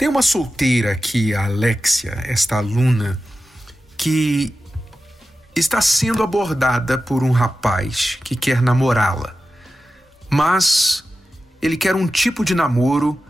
Tem uma solteira aqui, a Alexia, esta aluna, que está sendo abordada por um rapaz que quer namorá-la. Mas ele quer um tipo de namoro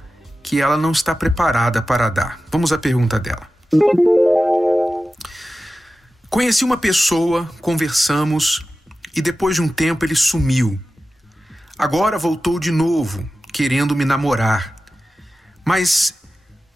que ela não está preparada para dar. Vamos à pergunta dela. Conheci uma pessoa, conversamos e depois de um tempo ele sumiu. Agora voltou de novo, querendo me namorar. Mas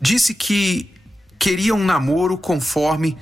disse que queria um namoro conforme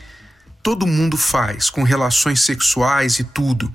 todo mundo faz, com relações sexuais e tudo.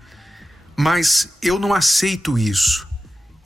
Mas eu não aceito isso.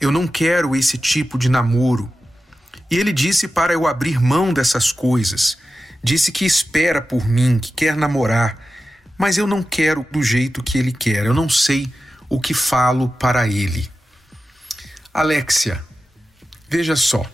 Eu não quero esse tipo de namoro. E ele disse para eu abrir mão dessas coisas. Disse que espera por mim, que quer namorar, mas eu não quero do jeito que ele quer. Eu não sei o que falo para ele. Alexia, veja só.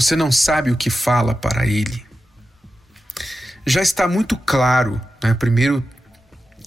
Você não sabe o que fala para ele. Já está muito claro, né? Primeiro,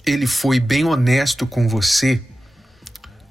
ele foi bem honesto com você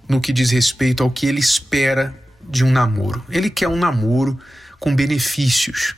no que diz respeito ao que ele espera de um namoro. Ele quer um namoro com benefícios.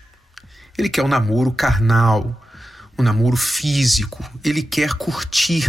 Ele quer um namoro carnal, um namoro físico. Ele quer curtir,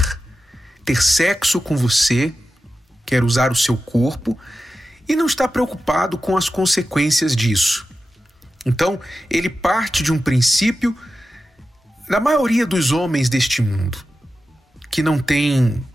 ter sexo com você, quer usar o seu corpo e não está preocupado com as consequências disso. Então, ele parte de um princípio da maioria dos homens deste mundo, que não tem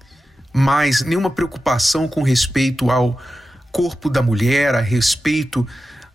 mais nenhuma preocupação com respeito ao corpo da mulher, a respeito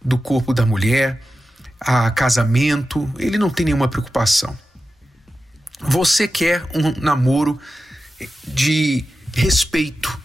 do corpo da mulher, a casamento, ele não tem nenhuma preocupação. Você quer um namoro de respeito.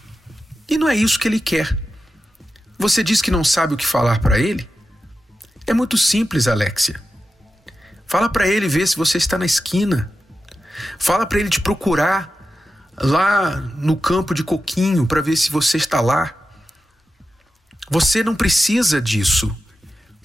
E não é isso que ele quer. Você diz que não sabe o que falar para ele? É muito simples, Alexia. Fala para ele ver se você está na esquina. Fala para ele te procurar lá no campo de coquinho para ver se você está lá. Você não precisa disso.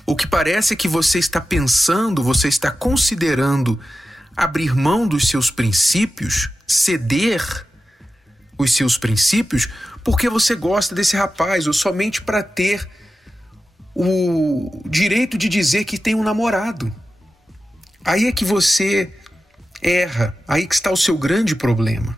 O que parece é que você está pensando, você está considerando abrir mão dos seus princípios, ceder os seus princípios, porque você gosta desse rapaz ou somente para ter o direito de dizer que tem um namorado. Aí é que você erra, aí que está o seu grande problema.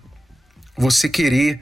Você querer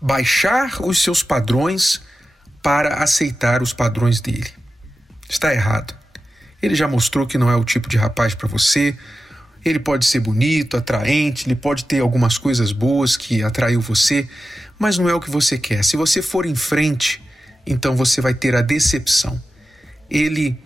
baixar os seus padrões para aceitar os padrões dele. Está errado. Ele já mostrou que não é o tipo de rapaz para você. Ele pode ser bonito, atraente, ele pode ter algumas coisas boas que atraiu você, mas não é o que você quer. Se você for em frente então você vai ter a decepção. Ele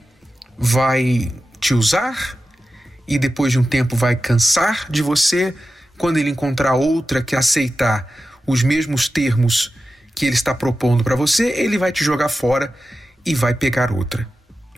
vai te usar e depois de um tempo vai cansar de você. Quando ele encontrar outra que aceitar os mesmos termos que ele está propondo para você, ele vai te jogar fora e vai pegar outra.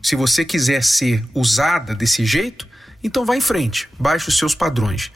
Se você quiser ser usada desse jeito, então vá em frente, baixe os seus padrões.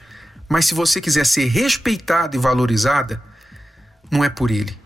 Mas se você quiser ser respeitada e valorizada, não é por ele.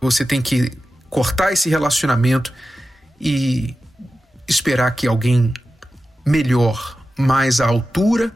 Você tem que cortar esse relacionamento e esperar que alguém melhor, mais à altura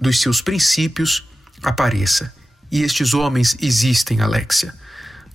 dos seus princípios, apareça. E estes homens existem, Alexia.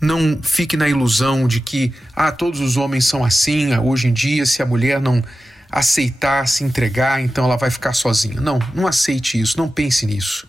Não fique na ilusão de que ah, todos os homens são assim, ah, hoje em dia, se a mulher não aceitar, se entregar, então ela vai ficar sozinha. Não, não aceite isso, não pense nisso.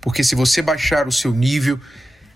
Porque se você baixar o seu nível,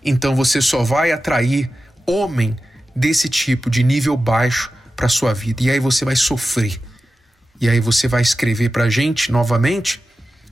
então você só vai atrair homem desse tipo de nível baixo para sua vida. E aí você vai sofrer. E aí você vai escrever para a gente novamente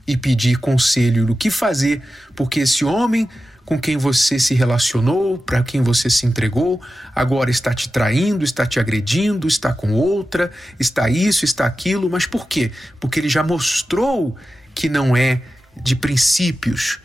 e pedir conselho do que fazer, porque esse homem com quem você se relacionou, para quem você se entregou, agora está te traindo, está te agredindo, está com outra, está isso, está aquilo, mas por quê? Porque ele já mostrou que não é de princípios,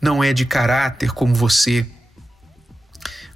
não é de caráter como você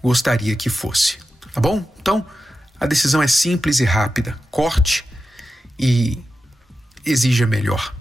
gostaria que fosse. Tá bom? Então, a decisão é simples e rápida. Corte e exija melhor.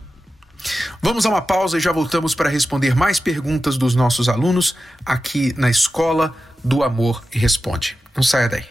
Vamos a uma pausa e já voltamos para responder mais perguntas dos nossos alunos aqui na Escola do Amor e Responde. Não saia daí.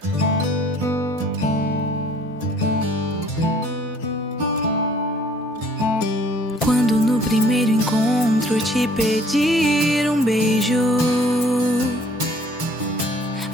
Quando no primeiro encontro te pedir um beijo,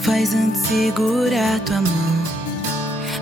faz antes segurar tua mão,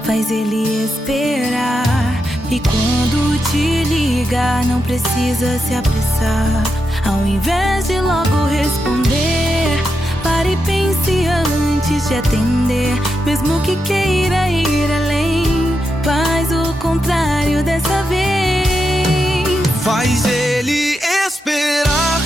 faz ele esperar. E quando te ligar, não precisa se apressar. Ao invés de logo responder, pare e pense antes de atender. Mesmo que queira ir além, faz o contrário dessa vez. Faz ele esperar.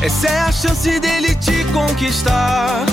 Essa é a chance dele te conquistar.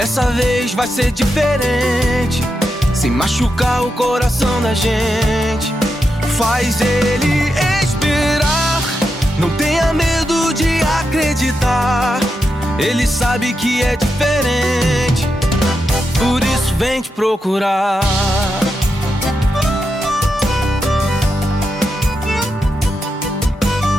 Dessa vez vai ser diferente. Sem machucar o coração da gente faz ele esperar. Não tenha medo de acreditar. Ele sabe que é diferente. Por isso vem te procurar.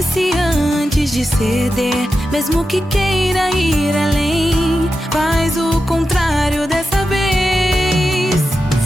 Pense antes de ceder, mesmo que queira ir além. Faz o contrário dessa vez.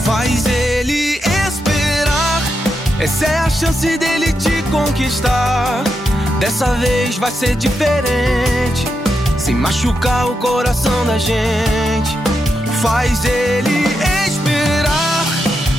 Faz ele esperar. Essa é a chance dele te conquistar. Dessa vez vai ser diferente. Sem machucar o coração da gente. Faz ele esperar.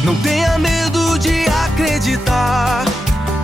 Não tenha medo de acreditar.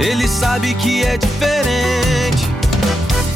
Ele sabe que é diferente.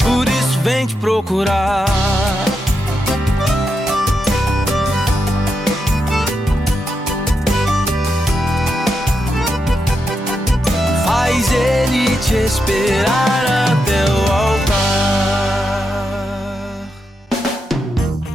Por isso vem te procurar. Faz ele te esperar até o altar.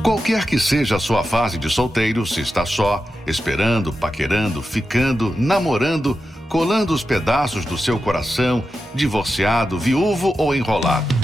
Qualquer que seja a sua fase de solteiro, se está só, esperando, paquerando, ficando, namorando, colando os pedaços do seu coração, divorciado, viúvo ou enrolado.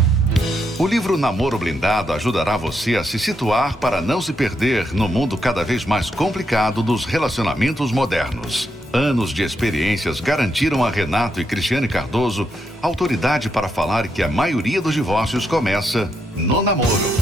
O livro Namoro Blindado ajudará você a se situar para não se perder no mundo cada vez mais complicado dos relacionamentos modernos. Anos de experiências garantiram a Renato e Cristiane Cardoso autoridade para falar que a maioria dos divórcios começa no namoro.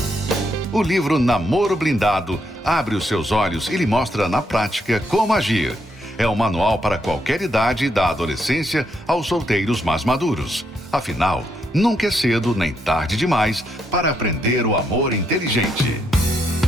O livro Namoro Blindado abre os seus olhos e lhe mostra na prática como agir. É um manual para qualquer idade, da adolescência aos solteiros mais maduros. Afinal, nunca é cedo nem tarde demais para aprender o amor inteligente.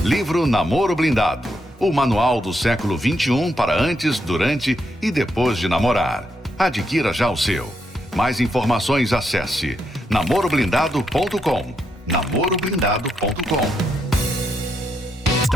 Livro Namoro Blindado. O manual do século 21 para antes, durante e depois de namorar. Adquira já o seu. Mais informações acesse namoroblindado.com. namoroblindado.com.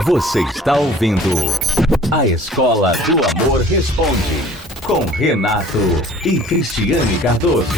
Você está ouvindo A Escola do Amor Responde com Renato e Cristiane Cardoso.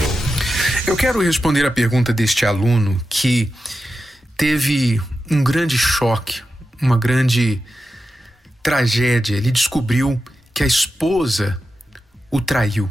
Eu quero responder a pergunta deste aluno que teve um grande choque, uma grande tragédia. Ele descobriu que a esposa o traiu.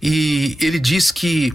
E ele diz que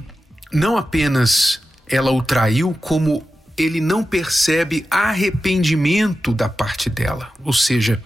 não apenas ela o traiu, como ele não percebe arrependimento da parte dela. Ou seja,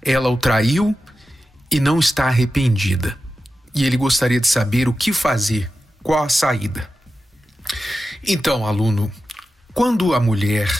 ela o traiu e não está arrependida. E ele gostaria de saber o que fazer, qual a saída. Então, aluno, quando a mulher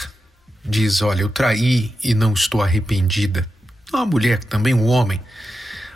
diz: Olha, eu traí e não estou arrependida, não a mulher, também o homem,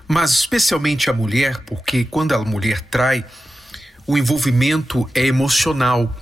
mas especialmente a mulher, porque quando a mulher trai, o envolvimento é emocional.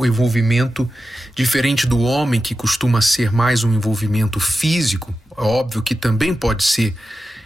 O envolvimento, diferente do homem, que costuma ser mais um envolvimento físico, é óbvio que também pode ser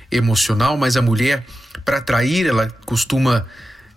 emocional, mas a mulher, para trair, ela costuma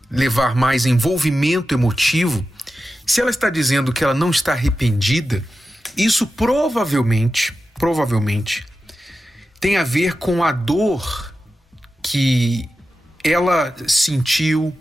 levar mais envolvimento emotivo. Se ela está dizendo que ela não está arrependida, isso provavelmente, provavelmente, tem a ver com a dor que ela sentiu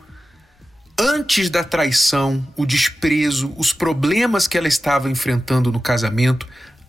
antes da traição, o desprezo, os problemas que ela estava enfrentando no casamento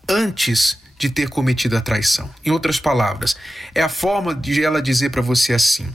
antes de ter cometido a traição. Em outras palavras, é a forma de ela dizer para você assim: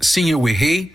sim, eu errei,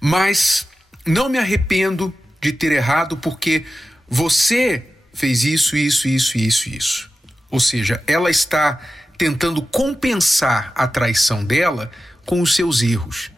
mas não me arrependo de ter errado porque você fez isso, isso, isso, isso, isso. Ou seja, ela está tentando compensar a traição dela com os seus erros.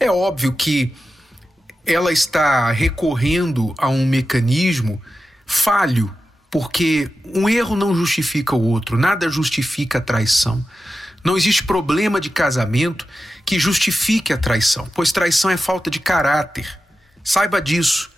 É óbvio que ela está recorrendo a um mecanismo falho, porque um erro não justifica o outro, nada justifica a traição. Não existe problema de casamento que justifique a traição, pois traição é falta de caráter. Saiba disso.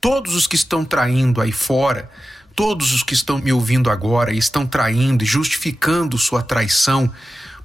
Todos os que estão traindo aí fora, todos os que estão me ouvindo agora e estão traindo e justificando sua traição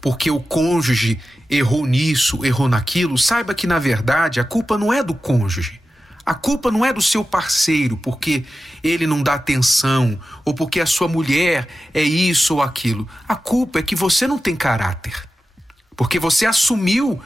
porque o cônjuge errou nisso, errou naquilo, saiba que na verdade a culpa não é do cônjuge. A culpa não é do seu parceiro porque ele não dá atenção ou porque a sua mulher é isso ou aquilo. A culpa é que você não tem caráter. Porque você assumiu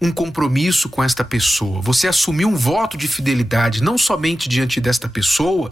um compromisso com esta pessoa, você assumiu um voto de fidelidade, não somente diante desta pessoa,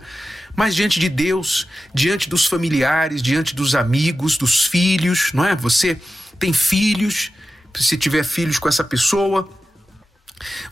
mas diante de Deus, diante dos familiares, diante dos amigos, dos filhos, não é? Você tem filhos, se tiver filhos com essa pessoa,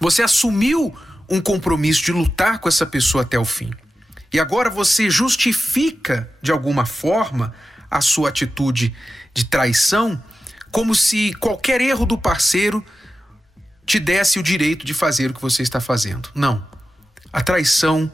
você assumiu um compromisso de lutar com essa pessoa até o fim. E agora você justifica de alguma forma a sua atitude de traição, como se qualquer erro do parceiro te desse o direito de fazer o que você está fazendo. Não. A traição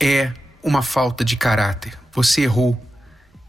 é uma falta de caráter. Você errou.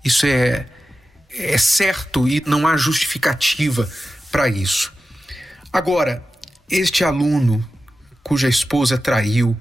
Isso é, é certo e não há justificativa para isso. Agora, este aluno cuja esposa traiu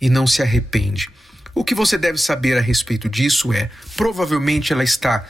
e não se arrepende. O que você deve saber a respeito disso é: provavelmente ela está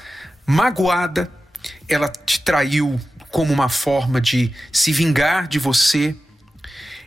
magoada, ela te traiu como uma forma de se vingar de você,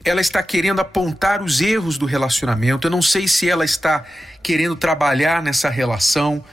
ela está querendo apontar os erros do relacionamento. Eu não sei se ela está querendo trabalhar nessa relação,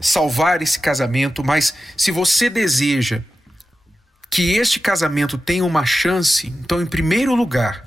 salvar esse casamento, mas se você deseja que este casamento tenha uma chance, então, em primeiro lugar,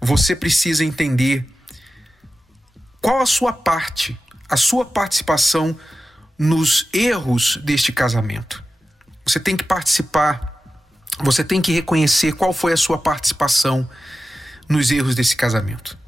você precisa entender qual a sua parte, a sua participação nos erros deste casamento. Você tem que participar, você tem que reconhecer qual foi a sua participação nos erros desse casamento.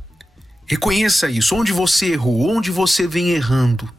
Reconheça isso, onde você errou, onde você vem errando.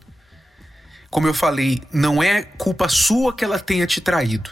Como eu falei, não é culpa sua que ela tenha te traído,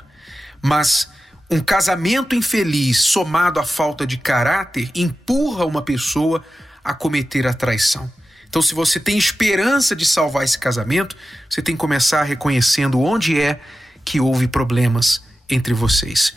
mas um casamento infeliz somado à falta de caráter empurra uma pessoa a cometer a traição. Então, se você tem esperança de salvar esse casamento, você tem que começar reconhecendo onde é que houve problemas entre vocês.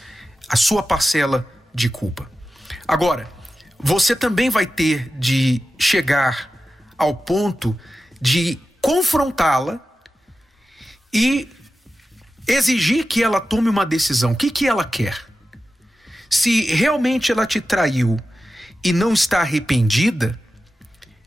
A sua parcela de culpa. Agora, você também vai ter de chegar ao ponto de confrontá-la e exigir que ela tome uma decisão. O que, que ela quer? Se realmente ela te traiu e não está arrependida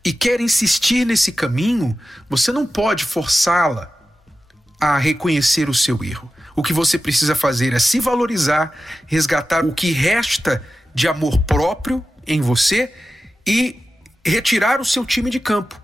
e quer insistir nesse caminho, você não pode forçá-la a reconhecer o seu erro. O que você precisa fazer é se valorizar, resgatar o que resta de amor próprio em você e retirar o seu time de campo.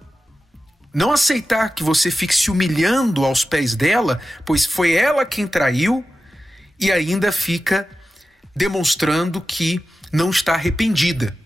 Não aceitar que você fique se humilhando aos pés dela, pois foi ela quem traiu e ainda fica demonstrando que não está arrependida.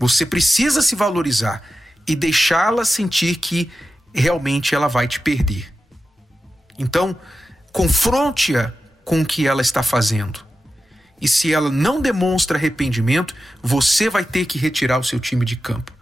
Você precisa se valorizar e deixá-la sentir que realmente ela vai te perder. Então, confronte-a com o que ela está fazendo. E se ela não demonstra arrependimento, você vai ter que retirar o seu time de campo.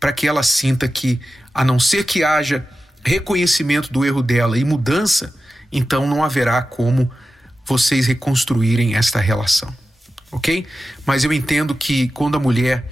Para que ela sinta que, a não ser que haja reconhecimento do erro dela e mudança, então não haverá como vocês reconstruírem esta relação. Ok? Mas eu entendo que quando a mulher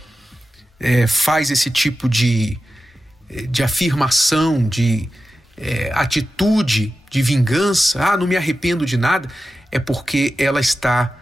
é, faz esse tipo de, de afirmação, de é, atitude de vingança, ah, não me arrependo de nada, é porque ela está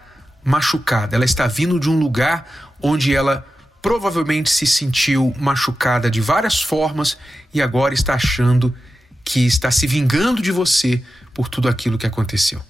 machucada, ela está vindo de um lugar onde ela provavelmente se sentiu machucada de várias formas e agora está achando que está se vingando de você por tudo aquilo que aconteceu.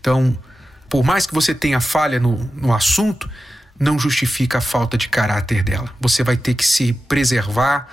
Então, por mais que você tenha falha no, no assunto, não justifica a falta de caráter dela. Você vai ter que se preservar,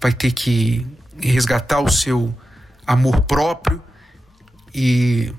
vai ter que resgatar o seu amor próprio e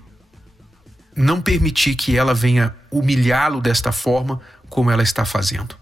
não permitir que ela venha humilhá-lo desta forma como ela está fazendo.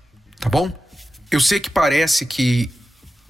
Tá bom? Eu sei que parece que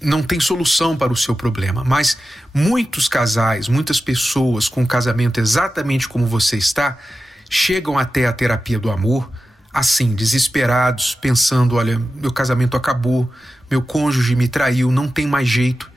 não tem solução para o seu problema, mas muitos casais, muitas pessoas com um casamento exatamente como você está, chegam até a terapia do amor assim, desesperados, pensando: olha, meu casamento acabou, meu cônjuge me traiu, não tem mais jeito.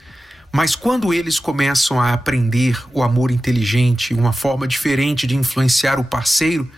Mas quando eles começam a aprender o amor inteligente, uma forma diferente de influenciar o parceiro,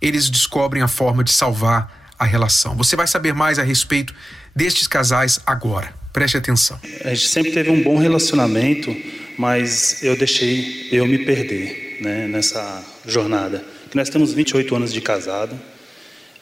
eles descobrem a forma de salvar a relação. Você vai saber mais a respeito destes casais agora. Preste atenção. A gente sempre teve um bom relacionamento, mas eu deixei eu me perder né, nessa jornada. Nós temos 28 anos de casado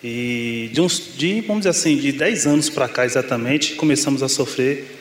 e de, uns, de vamos dizer assim, de 10 anos para cá exatamente, começamos a sofrer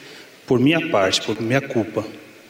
por minha parte, por minha culpa,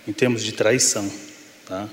em termos de traição. Tá?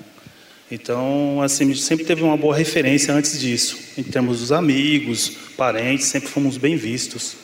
Então, assim, sempre teve uma boa referência antes disso, em termos dos amigos, parentes, sempre fomos bem vistos.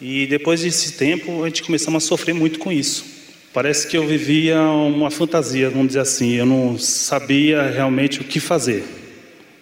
E depois desse tempo, a gente começamos a sofrer muito com isso. Parece que eu vivia uma fantasia, vamos dizer assim, eu não sabia realmente o que fazer.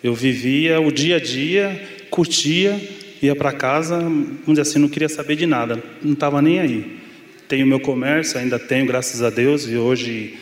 Eu vivia o dia a dia, curtia, ia para casa, vamos dizer assim, não queria saber de nada, não estava nem aí. Tenho meu comércio, ainda tenho, graças a Deus, e hoje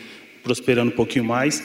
prosperando um pouquinho mais.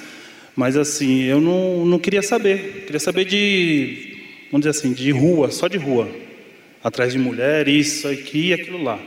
Mas assim, eu não, não queria saber. Queria saber de, vamos dizer assim, de rua, só de rua atrás de mulher, isso aqui e aquilo lá.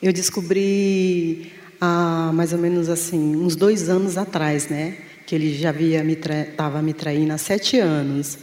Eu descobri há mais ou menos assim, uns dois anos atrás, né? Que ele já havia me estava me traindo há sete anos.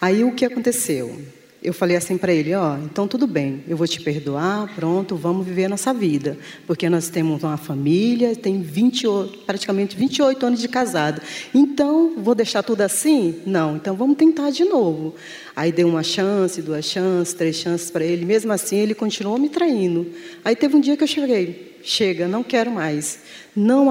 Aí o que aconteceu? Eu falei assim para ele, ó, então tudo bem, eu vou te perdoar, pronto, vamos viver a nossa vida, porque nós temos uma família, tem 20, praticamente 28 anos de casado. Então, vou deixar tudo assim? Não, então vamos tentar de novo. Aí dei uma chance, duas chances, três chances para ele, mesmo assim ele continuou me traindo. Aí teve um dia que eu cheguei, chega, não quero mais, não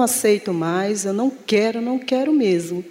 aceito mais, eu não quero, não quero mesmo.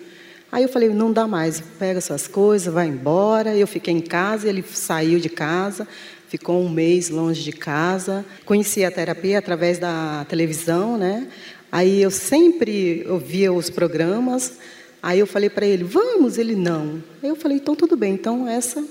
Aí eu falei, não dá mais, pega suas coisas, vai embora. Eu fiquei em casa, ele saiu de casa, ficou um mês longe de casa. Conheci a terapia através da televisão, né? Aí eu sempre ouvia os programas. Aí eu falei para ele, vamos, ele não. Aí eu falei, então tudo bem, então essa,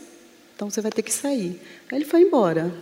então você vai ter que sair. Aí ele foi embora.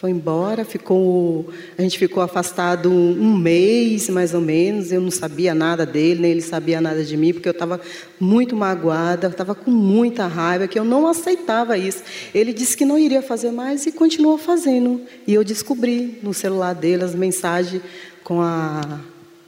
Foi embora, ficou, a gente ficou afastado um mês mais ou menos. Eu não sabia nada dele, nem ele sabia nada de mim, porque eu estava muito magoada, estava com muita raiva, que eu não aceitava isso. Ele disse que não iria fazer mais e continuou fazendo. E eu descobri no celular dele as mensagens com a,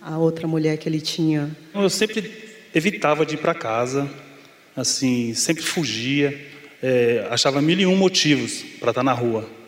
a outra mulher que ele tinha. Eu sempre evitava de ir para casa, assim, sempre fugia, é, achava mil e um motivos para estar na rua.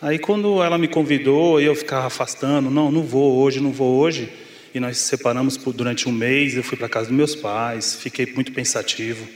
Aí quando ela me convidou, eu ficava afastando, não, não vou hoje, não vou hoje. E nós separamos por, durante um mês, eu fui para casa dos meus pais, fiquei muito pensativo.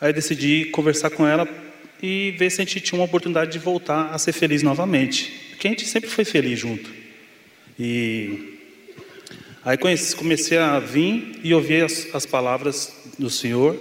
Aí decidi conversar com ela e ver se a gente tinha uma oportunidade de voltar a ser feliz novamente. Porque a gente sempre foi feliz junto. E aí comecei a vir e ouvir as, as palavras do Senhor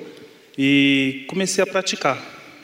e comecei a praticar.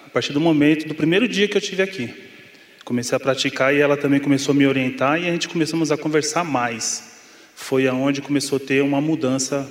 A partir do momento, do primeiro dia que eu estive aqui comecei a praticar e ela também começou a me orientar e a gente começamos a conversar mais. Foi aonde começou a ter uma mudança,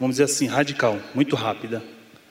vamos dizer assim, radical, muito rápida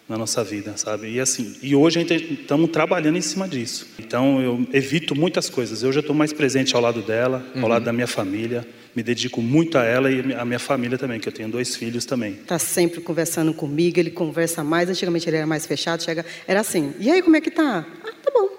na nossa vida, sabe? E assim, e hoje a gente estamos trabalhando em cima disso. Então eu evito muitas coisas. Eu já estou mais presente ao lado dela, ao uhum. lado da minha família. Me dedico muito a ela e a minha família também, que eu tenho dois filhos também. Está sempre conversando comigo. Ele conversa mais. Antigamente ele era mais fechado. Chega, era assim. E aí como é que tá? Ah, tá bom.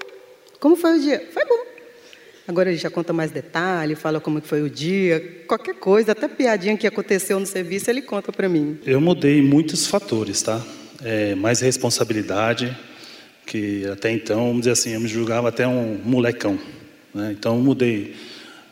Como foi o dia? Foi bom. Agora ele já conta mais detalhes, fala como foi o dia, qualquer coisa, até piadinha que aconteceu no serviço, ele conta para mim. Eu mudei muitos fatores, tá? É, mais responsabilidade, que até então, vamos dizer assim, eu me julgava até um molecão. Né? Então eu mudei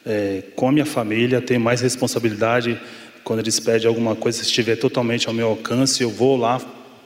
é, com a minha família, ter mais responsabilidade. Quando eles pedem alguma coisa, se estiver totalmente ao meu alcance, eu vou lá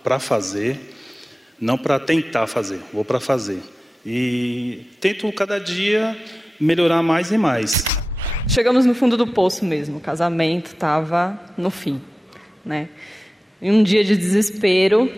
para fazer, não para tentar fazer, vou para fazer. E tento cada dia melhorar mais e mais. Chegamos no fundo do poço mesmo, o casamento estava no fim, né? Em um dia de desespero,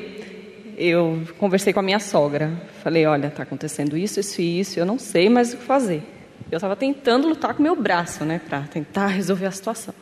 eu conversei com a minha sogra. Falei, olha, está acontecendo isso, isso e isso, eu não sei mais o que fazer. Eu estava tentando lutar com meu braço, né, para tentar resolver a situação.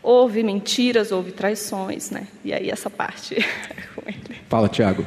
Houve mentiras, houve traições, né? E aí essa parte com ele. Fala, Tiago.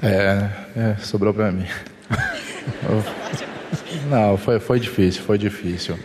É, é, sobrou para mim. Não, foi, foi difícil, foi difícil.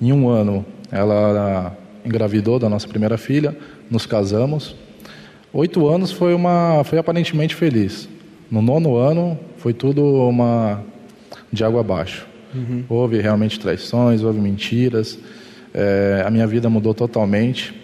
Em um ano, Ela engravidou da nossa primeira filha, nos casamos. Oito anos foi uma, foi aparentemente feliz. No nono ano foi tudo uma de água abaixo. Uhum. Houve realmente traições, houve mentiras. É, a minha vida mudou totalmente.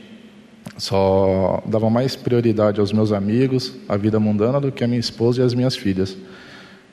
Só dava mais prioridade aos meus amigos, a vida mundana, do que a minha esposa e as minhas filhas.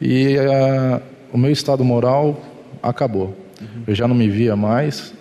E uh, o meu estado moral acabou. Uhum. Eu já não me via mais.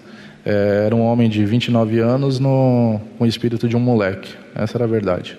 É, era um homem de 29 anos no, com o espírito de um moleque. Essa era a verdade.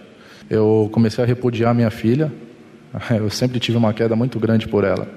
Eu comecei a repudiar minha filha. Eu sempre tive uma queda muito grande por ela.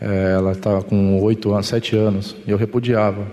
É, ela estava com 8 anos, 7 anos, e eu repudiava.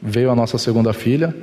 Veio a nossa segunda filha,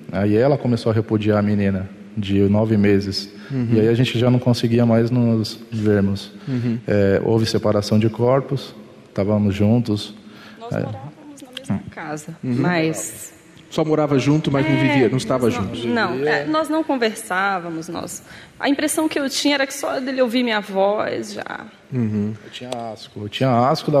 aí ela começou a repudiar a menina de nove meses. Uhum. E aí a gente já não conseguia mais nos vermos. Uhum. É, houve separação de corpos, estávamos juntos. Nós é. morávamos na mesma casa, uhum. mas só morava junto, mas é, não vivia, não estava junto. Não, é, nós não conversávamos, nós. A impressão que eu tinha era que só dele ouvir minha voz já. Uhum. Eu tinha asco, eu tinha asco da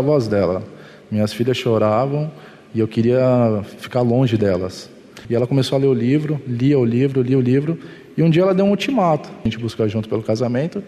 voz dela. Minhas filhas choravam e eu queria ficar longe delas. E ela começou a ler o livro, lia o livro, lia o livro, e um dia ela deu um ultimato. A gente busca junto pelo casamento,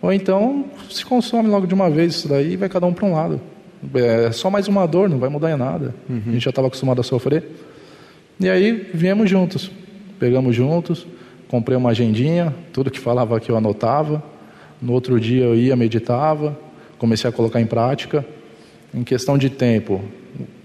ou então se consome logo de uma vez isso daí e vai cada um para um lado. É só mais uma dor, não vai mudar em nada. Uhum. A gente já estava acostumado a sofrer. E aí viemos juntos, pegamos juntos, comprei uma agendinha, tudo que falava aqui eu anotava. No outro dia eu ia, meditava, comecei a colocar em prática. Em questão de tempo,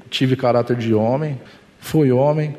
tive caráter de homem, fui homem,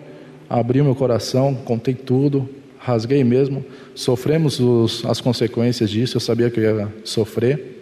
abri meu coração, contei tudo, rasguei mesmo. Sofremos os, as consequências disso, eu sabia que eu ia sofrer,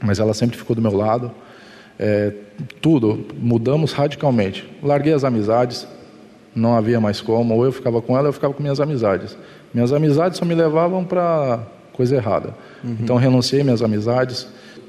mas ela sempre ficou do meu lado. É, tudo, mudamos radicalmente. Larguei as amizades, não havia mais como, ou eu ficava com ela, ou eu ficava com minhas amizades. Minhas amizades só me levavam para coisa errada. Uhum. Então renunciei minhas amizades,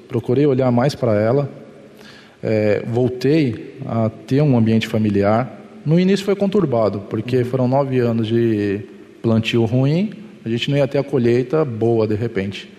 procurei olhar mais para ela, é, voltei a ter um ambiente familiar. No início foi conturbado, porque uhum. foram nove anos de plantio ruim, a gente não ia ter a colheita boa de repente.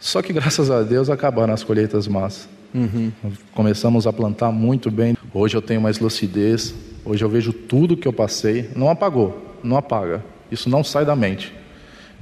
Só que graças a Deus acabaram as colheitas más. Uhum. Começamos a plantar muito bem. Hoje eu tenho mais lucidez, Hoje eu vejo tudo que eu passei, não apagou, não apaga. Isso não sai da mente.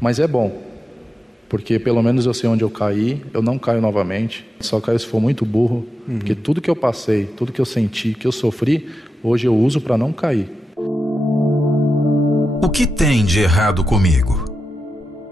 Mas é bom, porque pelo menos eu sei onde eu caí, eu não caio novamente. Só caio se for muito burro, uhum. porque tudo que eu passei, tudo que eu senti, que eu sofri, hoje eu uso para não cair. O que tem de errado comigo?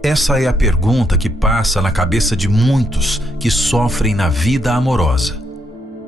Essa é a pergunta que passa na cabeça de muitos que sofrem na vida amorosa.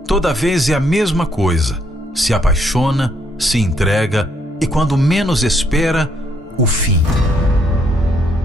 Toda vez é a mesma coisa: se apaixona, se entrega e, quando menos espera, o fim.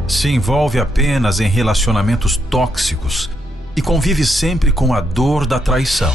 Se envolve apenas em relacionamentos tóxicos e convive sempre com a dor da traição.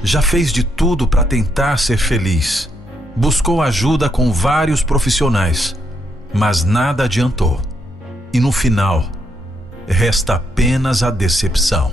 Já fez de tudo para tentar ser feliz. Buscou ajuda com vários profissionais, mas nada adiantou. E no final, resta apenas a decepção.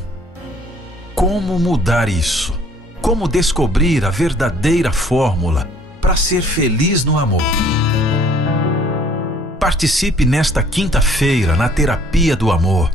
Como mudar isso? Como descobrir a verdadeira fórmula para ser feliz no amor? Participe nesta quinta-feira na Terapia do Amor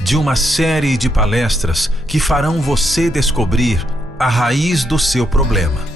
de uma série de palestras que farão você descobrir a raiz do seu problema.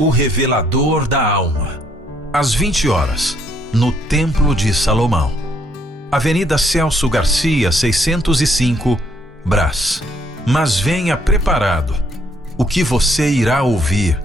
O Revelador da Alma. Às 20 horas, no Templo de Salomão. Avenida Celso Garcia, 605, Brás. Mas venha preparado o que você irá ouvir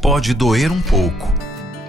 pode doer um pouco,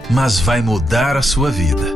mas vai mudar a sua vida.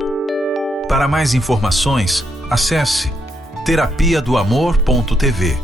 Para mais informações, acesse terapia do amor.tv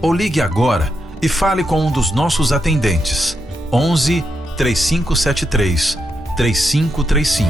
ou ligue agora e fale com um dos nossos atendentes. 11 3573 3535.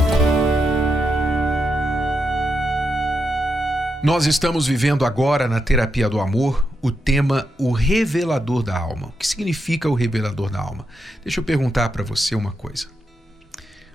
Nós estamos vivendo agora na terapia do amor o tema o revelador da alma. O que significa o revelador da alma? Deixa eu perguntar para você uma coisa.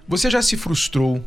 Você já se frustrou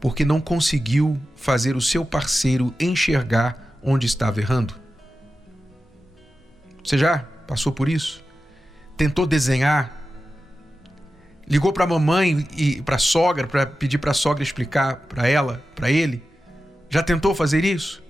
porque não conseguiu fazer o seu parceiro enxergar onde estava errando? Você já passou por isso? Tentou desenhar? Ligou para a mamãe e para a sogra para pedir para a sogra explicar para ela, para ele? Já tentou fazer isso?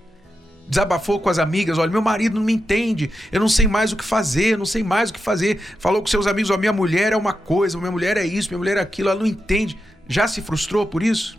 desabafou com as amigas: olha, meu marido não me entende, eu não sei mais o que fazer, não sei mais o que fazer. Falou com seus amigos: ó, minha mulher é uma coisa, minha mulher é isso, minha mulher é aquilo, ela não entende. Já se frustrou por isso?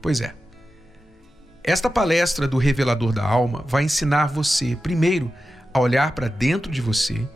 Pois é. Esta palestra do Revelador da Alma vai ensinar você, primeiro, a olhar para dentro de você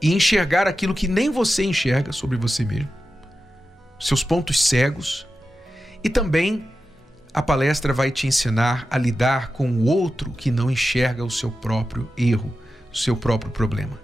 e enxergar aquilo que nem você enxerga sobre você mesmo, seus pontos cegos, e também a palestra vai te ensinar a lidar com o outro que não enxerga o seu próprio erro, o seu próprio problema.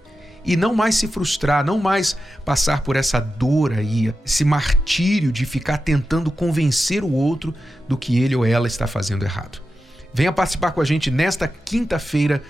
E não mais se frustrar, não mais passar por essa dor aí, esse martírio de ficar tentando convencer o outro do que ele ou ela está fazendo errado. Venha participar com a gente nesta quinta-feira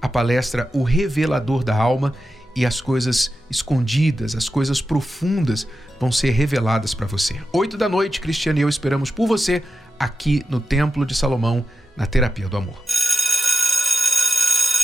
a palestra O Revelador da Alma e as coisas escondidas, as coisas profundas vão ser reveladas para você. Oito da noite, Cristiano e eu esperamos por você aqui no Templo de Salomão, na Terapia do Amor.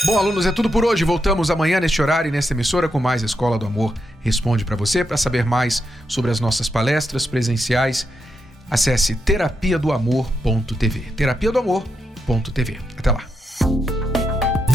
Bom, alunos, é tudo por hoje. Voltamos amanhã neste horário e nesta emissora com mais Escola do Amor Responde para você. Para saber mais sobre as nossas palestras presenciais, acesse terapia do amor.tv. Terapia do amor.tv. Até lá.